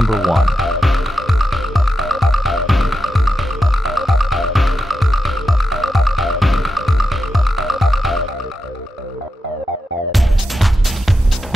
Number 1.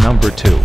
Number 2.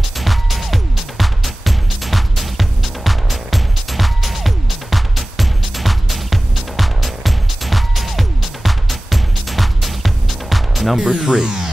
Number 3.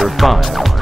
Number 5.